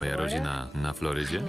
Moja rodzina na Florydzie?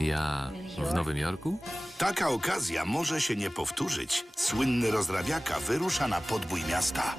Ja w Nowym Jorku? Taka okazja może się nie powtórzyć. Słynny rozrabiaka wyrusza na podbój miasta.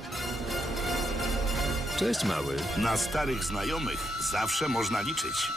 Cześć, mały. Na starych znajomych zawsze można liczyć.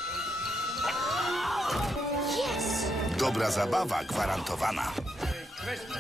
Dobra zabawa gwarantowana.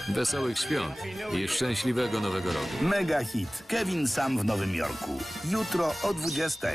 Wesołych świąt i szczęśliwego Nowego Roku. Mega hit. Kevin sam w Nowym Jorku. Jutro o 20.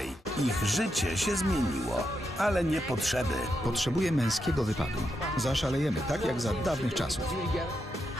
Ich życie się zmieniło, ale nie potrzeby. Potrzebuję męskiego wypadu. Zaszalejemy, tak jak za dawnych czasów.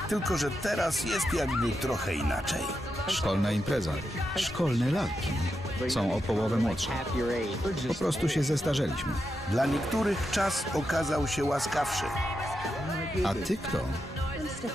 Tylko, że teraz jest jakby trochę inaczej. Szkolna impreza. Szkolne lalki. Są o połowę młodsze. Po prostu się zestarzeliśmy. Dla niektórych czas okazał się łaskawszy. A ty kto?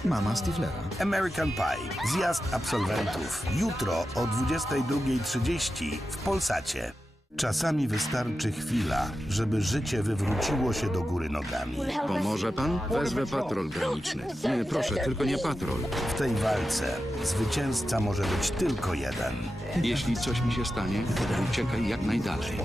Mama Stiflera. American Pie. Zjazd absolwentów. Jutro o 22.30 w Polsacie. Czasami wystarczy chwila, żeby życie wywróciło się do góry nogami. Pomoże pan? Wezwę patrol graniczny. Nie, proszę, tylko nie patrol. W tej walce zwycięzca może być tylko jeden. Jeśli coś mi się stanie, uciekaj jak najdalej.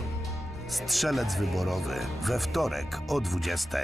Strzelec wyborowy we wtorek o 20.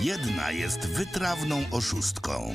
Jedna jest wytrawną oszustką.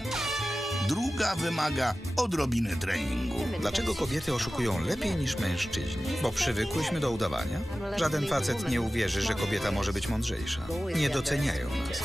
Druga wymaga odrobiny treningu. Dlaczego kobiety oszukują lepiej niż mężczyźni? Bo przywykłyśmy do udawania? Żaden facet nie uwierzy, że kobieta może być mądrzejsza. Nie doceniają nas.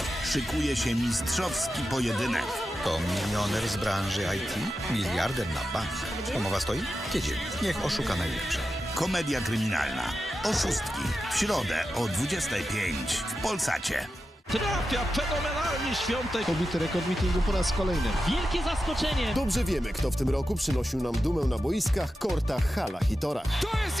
Szykuje się mistrzowski pojedynek. To milioner z branży IT? Miliarder na bank. Umowa stoi? Tydzień. Niech oszuka najlepsze. Komedia kryminalna. Oszustki. W środę o 25 w Polsacie. Trafia fenomenalnie świątek. Pobity rekord meetingu po raz kolejny. Wielkie zaskoczenie. Dobrze wiemy, kto w tym roku przynosił nam dumę na boiskach, kortach, halach i torach. To jest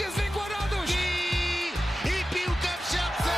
niezwykła radość! I, i piłka w siatce!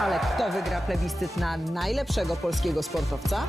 Ale kto wygra plebiscyt na najlepszego polskiego sportowca?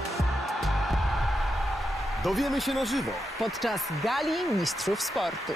Dowiemy się na żywo. Podczas Gali Mistrzów Sportu.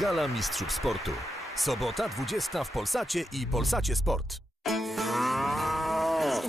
Gala Mistrzów Sportu. Sobota 20 w Polsacie i Polsacie Sport.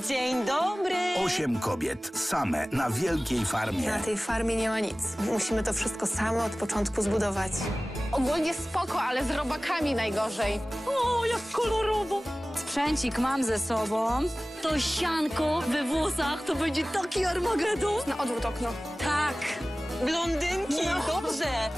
Dzień dobry! Osiem kobiet same na wielkiej farmie. Na tej farmie nie ma nic. Musimy to wszystko same od początku zbudować. Ogólnie spoko, ale z robakami najgorzej. O, jak kolorowo. Sprzęcik mam ze sobą. To sianko we włosach to będzie taki armagedon. Na odwrót okno. Tak. Blondynki, dobrze!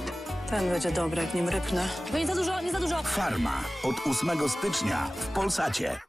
Ten będzie dobry, jak nim rypnę. Bo nie za dużo, nie za dużo. Farma od 8 stycznia w Polsacie.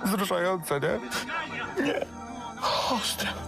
Proszę nie. Wzruszające, nie?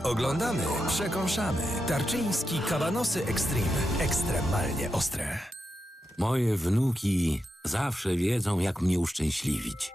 Oglądamy, przekąszamy. Tarczyński kabanosy Extreme. Ekstremalnie ostre. Moje wnuki zawsze wiedzą, jak mnie uszczęśliwić.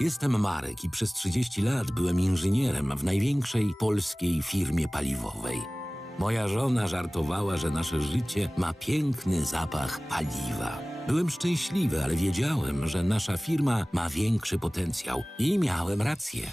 Jestem Marek i przez 30 lat byłem inżynierem w największej polskiej firmie paliwowej. Moja żona żartowała, że nasze życie ma piękny zapach paliwa. Byłem szczęśliwy, ale wiedziałem, że nasza firma ma większy potencjał i miałem rację.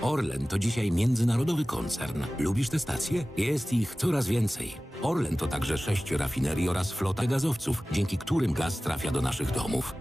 Orlen to dzisiaj międzynarodowy koncern. Lubisz te stacje? Jest ich coraz więcej. Orlen to także sześć rafinerii oraz flota gazowców, dzięki którym gaz trafia do naszych domów.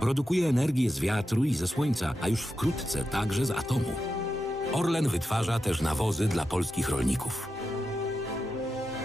Produkuje energię z wiatru i ze słońca, a już wkrótce także z atomu. Orlen wytwarza też nawozy dla polskich rolników.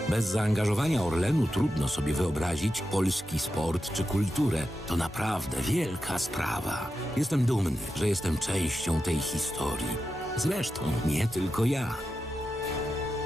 Bez zaangażowania Orlenu trudno sobie wyobrazić polski sport czy kulturę. To naprawdę wielka sprawa. Jestem dumny, że jestem częścią tej historii. Zresztą nie tylko ja.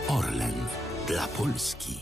Orlen dla Polski.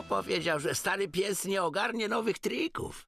Kto powiedział, że stary pies nie ogarnie nowych trików?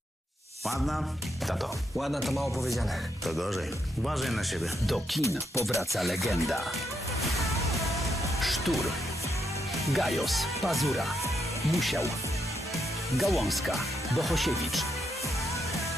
Ładna? Tato, ładna to mało powiedziane. To gorzej. Uważaj na siebie. Do kin powraca legenda. Sztur. Gajos, Pazura, Musiał, Gałązka, Bohosiewicz,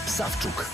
Sawczuk.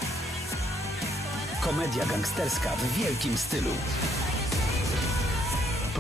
Komedia gangsterska w wielkim stylu.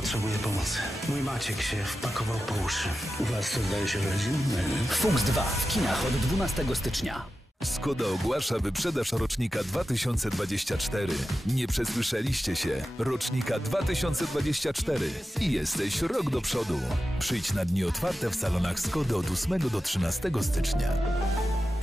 Potrzebuję pomocy. Mój Maciek się wpakował po uszy. U was to zdaje się rodzinne, nie? Fuchs 2 w kinach od 12 stycznia. Skoda ogłasza wyprzedaż rocznika 2024. Nie przesłyszeliście się. Rocznika 2024. I jesteś rok do przodu. Przyjdź na dni otwarte w salonach Skody od 8 do 13 stycznia.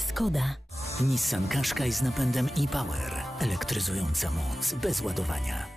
Skoda. Nissan Qashqai z napędem e-Power. Elektryzująca moc bez ładowania.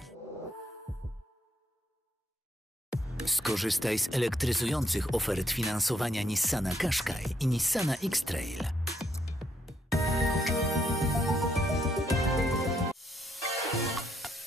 Skorzystaj z elektryzujących ofert finansowania Nissana Qashqai i Nissana X-Trail.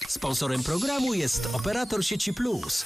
Sponsorem programu jest operator sieci Plus,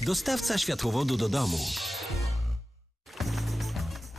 dostawca światłowodu do domu.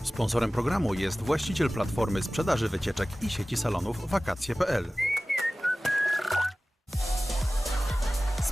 Sponsorem programu jest właściciel platformy sprzedaży wycieczek i sieci salonów wakacje.pl.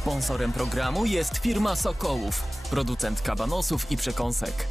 Sponsorem programu jest firma Sokołów, producent kabanosów i przekąsek.